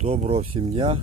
Доброго всім дня.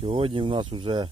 Сьогодні у нас вже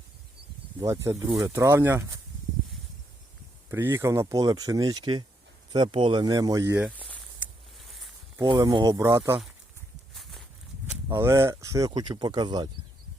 22 травня. Приїхав на поле пшенички. Це поле не моє. Поле мого брата. Але що я хочу показати?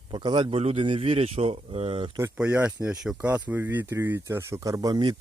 Показати, бо люди не вірять, що е, хтось пояснює, що каз вивітрюється, що карбамід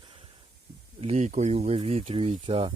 лійкою вивітрюється.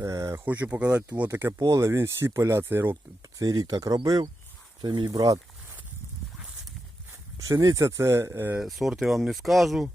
Е, хочу показати от таке поле. Він всі поля цей рік, цей рік так робив. Це мій брат. Пшениця це е, сорт я вам не скажу.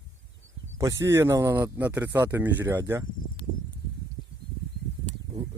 Посіяна вона на, на 30 міжряддя.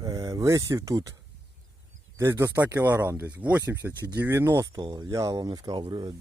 Е, висів тут десь до 100 кг, десь 80 чи 90, я вам не сказав. е,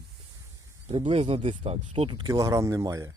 Приблизно десь так. 100 тут кілограм немає.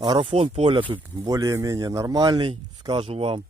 Агрофон поля тут більш-менш нормальний, скажу вам.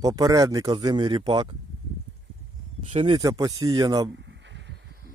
Попередник озимий ріпак. Пшениця посіяна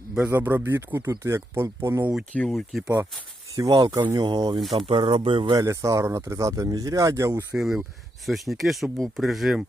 без обробітку. Тут як по, по наутілу, типа сівалка в нього, він там переробив Веліс Агро на 30 міжряддя, усилив сочники, щоб був прижим.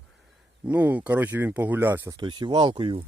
Ну, коротше, він погулявся з тою сівалкою.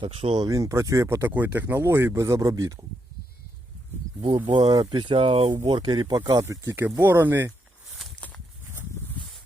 Так що він працює по такій технології без обробітку. Після уборки ріпака тут тільки борони.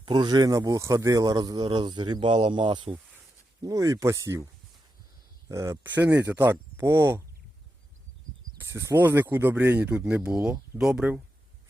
Пружина ходила, роз, розгрібала масу. Ну і посів. Е, Пшениця, так, по сложних удобрень тут не було добрив.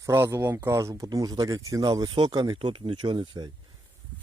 Сразу вам кажу, тому що так як ціна висока, ніхто тут нічого не цей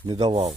не давав.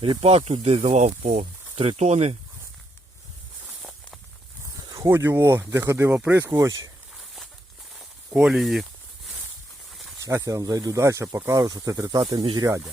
Ріпак тут десь давав по 3 тони. Ходіво, де ходив оприскувач колії. Зараз я вам зайду далі, покажу, що це 30 міжряддя.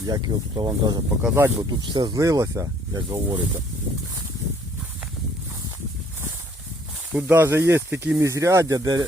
Як його тут вам навіть показати, бо тут все злилося, як говориться. Тут навіть є такі міжряддя, де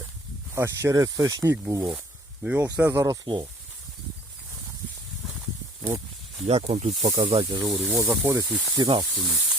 аж через сошник було. Ну його все заросло. Як вам тут показати, я ж говорю, о, заходиш і стіна стоїть.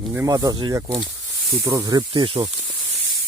Нема навіть як вам тут розгребти, що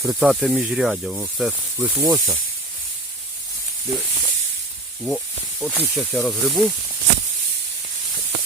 30 міжряддя, воно все сплеслося. Во, отут зараз я розгребу.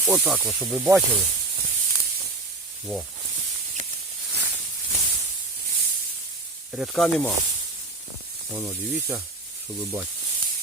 Отак, щоб ви бачили. Во. Рядка нема. Воно, дивіться, щоб ви бачите.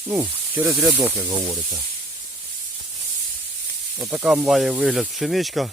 Ну, через рядок, як говориться. Отака має вигляд пшеничка.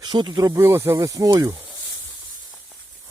Що тут робилося весною?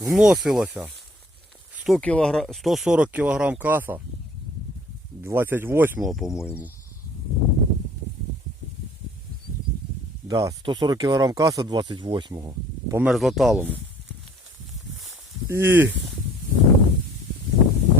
Вносилося 100 кілогра... 140 кг каса 28-го, по-моєму. Да, 140 кг каса 28-го. По мерзлоталому. І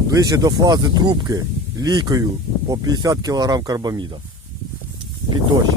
ближче до фази трубки лійкою по 50 кг карбаміда. Під дощ.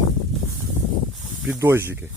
Під дощики.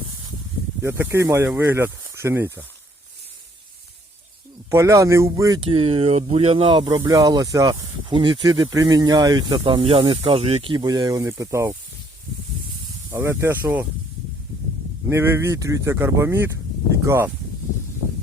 І отакий має вигляд пшениця. Поля не вбиті, від бур'яна оброблялося, фунгіциди приміняються, там, я не скажу які, бо я його не питав. Але те, що не вивітрюється карбамід і газ,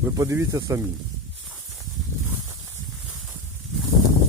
ви подивіться самі.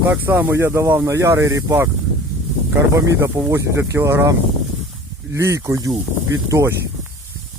Так само я давав на ярий ріпак карбаміда по 80 кг лійкою під дощ.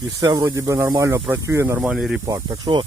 І все вроді би нормально працює, нормальний ріпак. Так що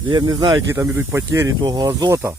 я не знаю, які там йдуть потері того азота.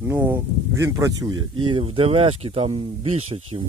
Ну, він працює. І в ДВшки там більше, ніж,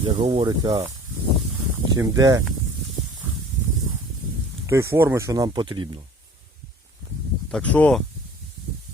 як говориться, чим де той форми, що нам потрібно. Так що,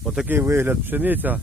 отакий вигляд пшениця.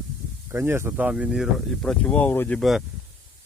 Звісно, там він і, працював вроді би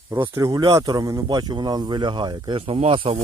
розрегуляторами, ну бачу, вона вилягає. Звісно, маса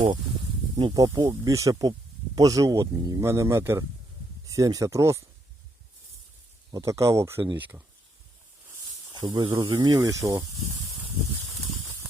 ну, по, більше по, по живот мені. У мене метр 70 рост. Отака во пшеничка. Щоб ви зрозуміли, що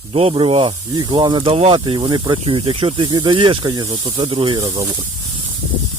добрива, їх головне давати і вони працюють. Якщо ти їх не даєш, звісно, то це другий розговор.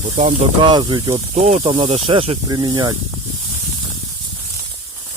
Бо там доказують, от то, там треба ще щось приміняти.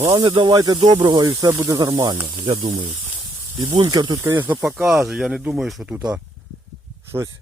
Головне давайте доброго і все буде нормально, я думаю. І бункер тут, звісно, покаже, я не думаю, що тут а, щось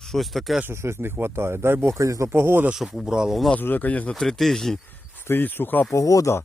щось таке, що щось не вистачає. Дай Бог, звісно, погода, щоб убрала. У нас вже, звісно, три тижні стоїть суха погода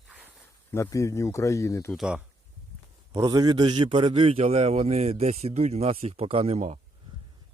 на півдні України тут. а. Грозові дощі передають, але вони десь ідуть, у нас їх поки нема.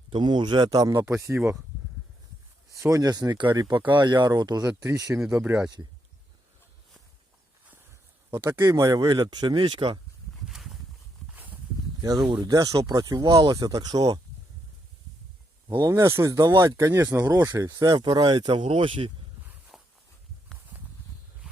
Тому вже там на посівах соняшника, ріпака, ярого, то вже тріщини добрячі. Отакий має вигляд пшеничка. Я говорю, де що працювалося, так що головне щось давати, звісно, грошей, все впирається в гроші.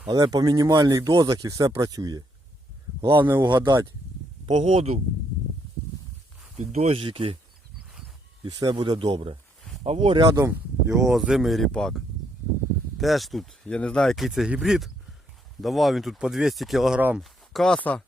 Але по мінімальних дозах і все працює. Головне угадати погоду, під дощики і все буде добре. А во рядом його озимий ріпак. Теж тут, я не знаю який це гібрид. Давав він тут по 200 кг каса.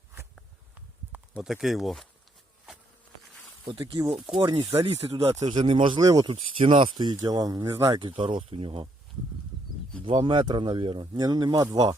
Отакий во. Отакі во корні, залізти туди це вже неможливо, тут стіна стоїть, я вам не знаю який то рост у нього. 2 метри, мабуть. Ні, ну нема 2.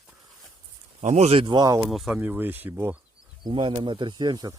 А може і 2 воно самі вищі, бо у мене метр 70.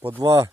По 2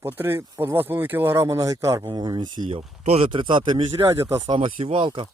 по 3, по 2,5 кг на гектар, по-моєму, він сіяв. Теж 30 міжрядя, та сама сівалка.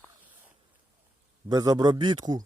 Без обробітку.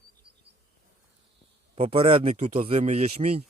Попередник тут озимий ячмінь.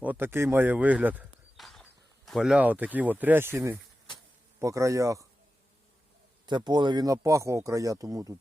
От такий має вигляд. Поля, отакі от трящини по краях. Це поле він напахував края, тому тут,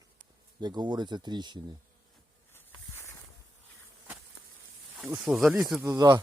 як говориться, тріщини. Ну що, залізти туди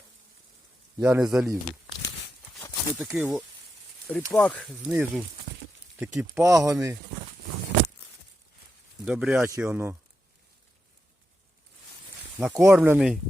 я не залізу. Ось такий о, ріпак знизу, такі пагони. Добряче воно. Накормлений,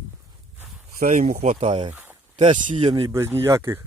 все йому вистачає. Теж сіяний без ніяких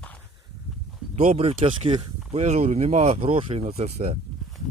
добрив тяжких. Бо я ж говорю, нема грошей на це все.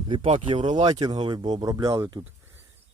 Ріпак євролайтінговий, бо обробляли тут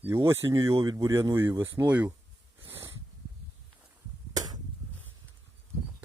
і осінню його від бур'яну, і весною.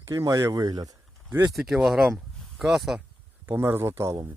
Такий має вигляд. 200 кг каса по мерзлоталому.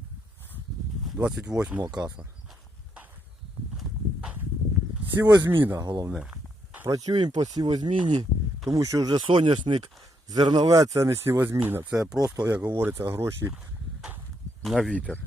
28 каса. Сівозміна головне. Працюємо по сівозміні, тому що вже соняшник зернове це не сівозміна. Це просто, як говориться, гроші на вітер.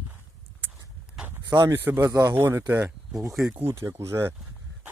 Самі себе загоните в глухий кут, як вже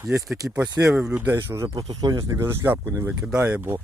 є такі посіви в людей, що вже просто соняшник навіть шляпку не викидає, бо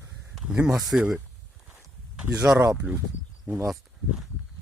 нема сили. І жара плюс у нас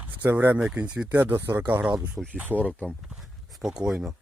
в це время, як він цвіте, до 40 градусів чи 40 там спокійно.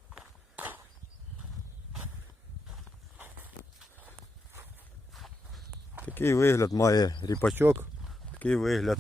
Такий вигляд має ріпачок, такий вигляд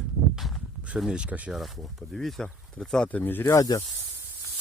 пшеничка ще раз. О, подивіться. 30 міжряддя.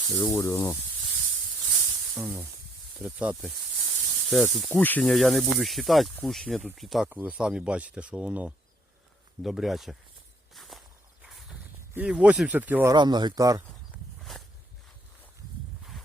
Я говорю, воно. воно 30. Це тут кущення, я не буду вважати, кущення тут і так ви самі бачите, що воно добряче. І 80 кг на гектар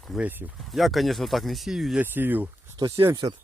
висів. Я, звісно, так не сію, я сію 170.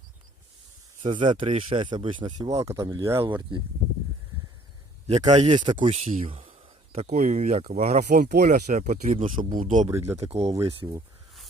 Це Z36 обична сівалка, там или Елварті. Яка є, такою сію. Такою як аграфон поля ще потрібно, щоб був добрий для такого висіву.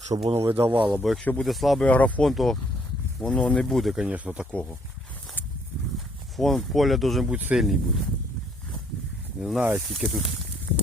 Щоб воно видавало. Бо якщо буде слабий аграфон, то воно не буде, звісно, такого. Фон поля має бути сильний бути. Не знаю, скільки тут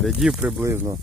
рядів приблизно.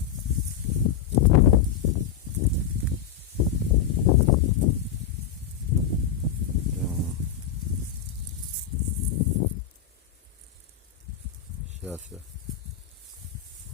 Сейчас я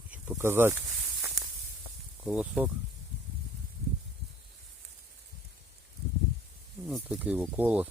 хочу показати колосок. Ну такий во колос.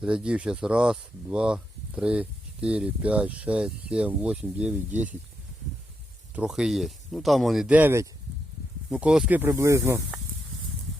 Рядів сейчас раз, два, три, 4, 5, 6, 7, 8, 9, 10. Трохи є. Ну там вони 9. Ну колоски приблизно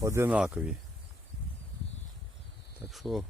одинакові. Так що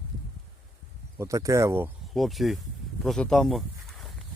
отаке во. Хлопці просто там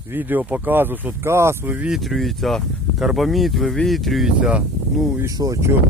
відео показують, що кас вивітрюється, карбамід вивітрюється. Ну і що, що,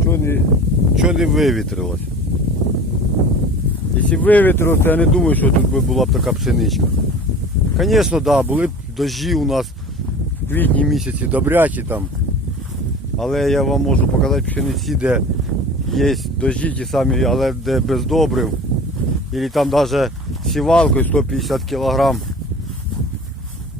що не, що не вивітрилося. Якщо вивітрилося, я не думаю, що тут була б така пшеничка. Звісно, да, були б у нас в квітні місяці добрячі там. Але я вам можу показати пшениці, де є дощі ті самі, але де без добрив. І там навіть сівалкою 150 кг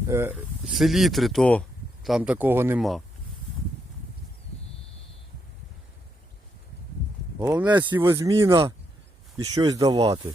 е, селітри, то там такого нема. Головне сівозміна і щось давати.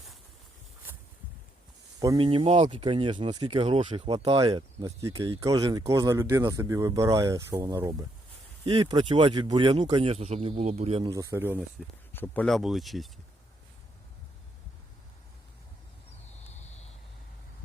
По мінімалки, звісно, наскільки грошей вистачає, настільки. І кожен, кожна людина собі вибирає, що вона робить. І працювати від бур'яну, звісно, щоб не було бур'яну засореності, щоб поля були чисті.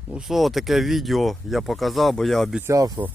Ну все, таке відео я показав, бо я обіцяв, що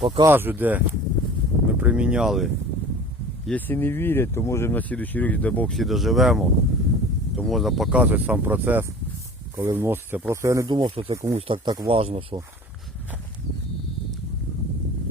покажу, де ми приміняли. Якщо не вірять, то може на слідуючий рік, де Бог всі доживемо, то можна показувати сам процес, коли вноситься. Просто я не думав, що це комусь так так важно, що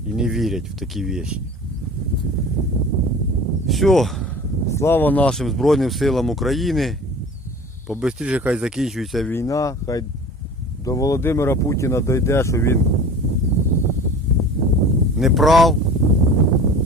і не вірять в такі речі. Все, слава нашим Збройним силам України. Побистріше хай закінчується війна, хай до Володимира Путіна дойде, що він не прав.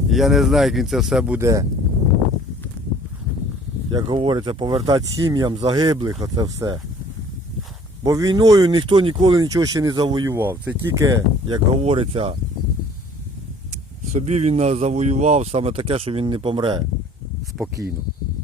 І я не знаю, як він це все буде. Як говориться, повертати сім'ям загиблих, оце все. Бо війною ніхто ніколи нічого ще не завоював. Це тільки, як говориться, собі він завоював саме таке, що він не помре спокійно.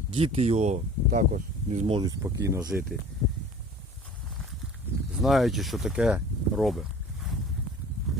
Діти його також не зможуть спокійно жити знаючи, що таке робить.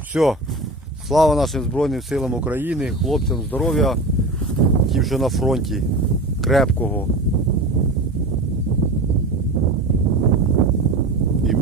Все. Слава нашим Збройним силам України, хлопцям здоров'я, тим, що на фронті, крепкого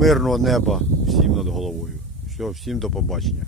мирного неба всім над головою. Все, всім до побачення.